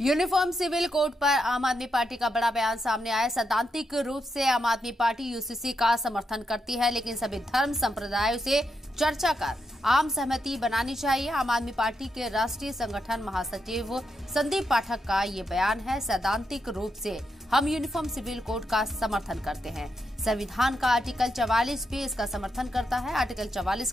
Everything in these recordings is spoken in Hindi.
यूनिफॉर्म सिविल कोड पर आम आदमी पार्टी का बड़ा बयान सामने आया। सैद्धांतिक रूप से आम आदमी पार्टी यूसीसी का समर्थन करती है, लेकिन सभी धर्म संप्रदायों से चर्चा कर आम सहमति बनानी चाहिए। आम आदमी पार्टी के राष्ट्रीय संगठन महासचिव संदीप पाठक का ये बयान है। सैद्धांतिक रूप से हम यूनिफॉर्म सिविल कोड का समर्थन करते हैं। संविधान का आर्टिकल 44 भी इसका समर्थन करता है। आर्टिकल 44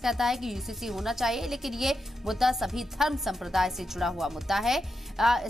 कहता है कि यूसीसी होना चाहिए, लेकिन ये मुद्दा सभी धर्म संप्रदाय से जुड़ा हुआ मुद्दा है।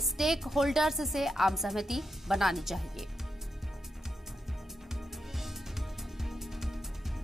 स्टेक होल्डर्स से आम सहमति बनानी चाहिए।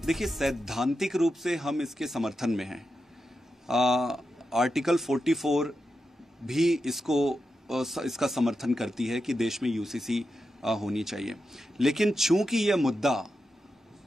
देखिए, सैद्धांतिक रूप से हम इसके समर्थन में हैं। आर्टिकल 44 भी इसको इसका समर्थन करती है कि देश में यूसीसी होनी चाहिए। लेकिन चूँकि यह मुद्दा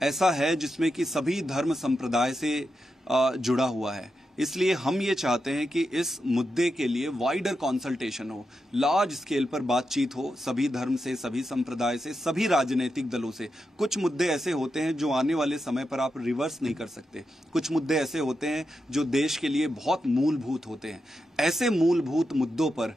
ऐसा है जिसमें कि सभी धर्म संप्रदाय से जुड़ा हुआ है, इसलिए हम ये चाहते हैं कि इस मुद्दे के लिए वाइडर कंसल्टेशन हो लार्ज स्केल पर बातचीत हो, सभी धर्म से, सभी संप्रदाय से, सभी राजनीतिक दलों से। कुछ मुद्दे ऐसे होते हैं जो आने वाले समय पर आप रिवर्स नहीं कर सकते। कुछ मुद्दे ऐसे होते हैं जो देश के लिए बहुत मूलभूत होते हैं। ऐसे मूलभूत मुद्दों पर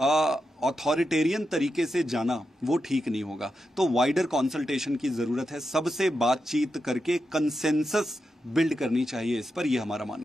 अथॉरिटेरियन तरीके से जाना, वो ठीक नहीं होगा। तो वाइडर कंसल्टेशन की ज़रूरत है। सबसे बातचीत करके कंसेंसस बिल्ड करनी चाहिए इस पर यह हमारा मानना